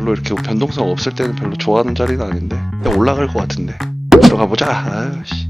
별로 이렇게 변동성 없을 때는 별로 좋아하는 자리는 아닌데. 올라갈 것 같은데. 들어가 보자. 아유씨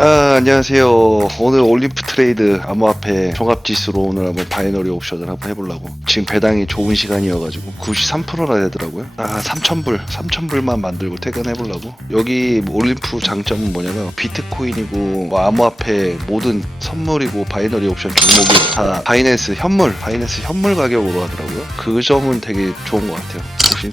아, 안녕하세요. 오늘 올림프 트레이드 암호화폐 종합지수로 오늘 한번 바이너리 옵션을 한번 해보려고. 지금 배당이 좋은 시간이어가지고 93%나 되더라고요. 아, 3,000불, 3,000불만 만들고 퇴근해보려고. 여기 올림프 장점은 뭐냐면 비트코인이고 뭐 암호화폐 모든 선물이고 바이너리 옵션 종목이 다 바이낸스 현물, 바이낸스 현물 가격으로 하더라고요. 그 점은 되게 좋은 것 같아요. 대신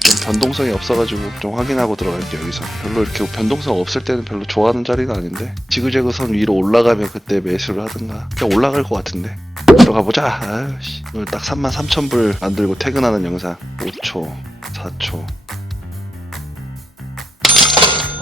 좀 변동성이 없어가지고 좀 확인하고 들어갈게요 여기서 별로 이렇게 변동성 없을 때는 별로 좋아하는 자리는 아닌데 지그재 그선 위로 올라가면 그때 매수를 하든가. 그냥 올라갈 것 같은데. 들어가 보자. 아유씨. 오늘 딱 33,000불 만들고 퇴근하는 영상. 5초 4초.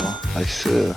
어 나이스.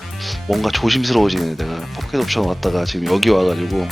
뭔가 조심스러워지네 내가. 포켓 옵션 왔다가 지금 여기 와가지고.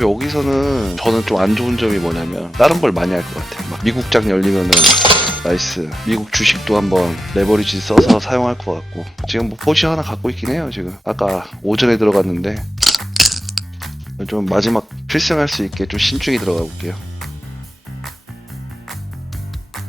여기서는 저는 좀 안 좋은 점이 뭐냐면 다른 걸 많이 할 것 같아요. 막 미국장 열리면은 나이스. 미국 주식도 한번 레버리지 써서 사용할 것 같고 지금 뭐 포지 하나 갖고 있긴 해요 지금. 아까 오전에 들어갔는데 좀 마지막 필승할 수 있게 좀 신중히 들어가 볼게요.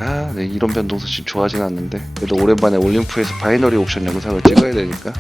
아, 네, 이런 변동성 지금 좋아하진 않는데 그래도 오랜만에 올림프에서 바이너리 옵션 영상을 찍어야 되니까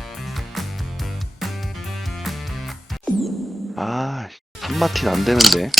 아, 한마틴 안 되는데.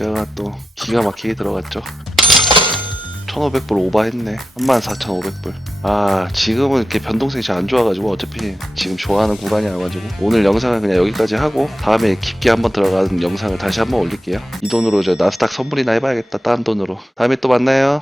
제가 또 기가 막히게 들어갔죠. 1500불 오버했네. 34,500불. 아, 지금은 이렇게 변동성이 잘 안 좋아가지고 어차피 지금 좋아하는 구간이 와가지고 오늘 영상은 그냥 여기까지 하고 다음에 깊게 한번 들어가는 영상을 다시 한번 올릴게요. 이 돈으로 저 나스닥 선물이나 해봐야겠다. 딴 돈으로. 다음에 또 만나요.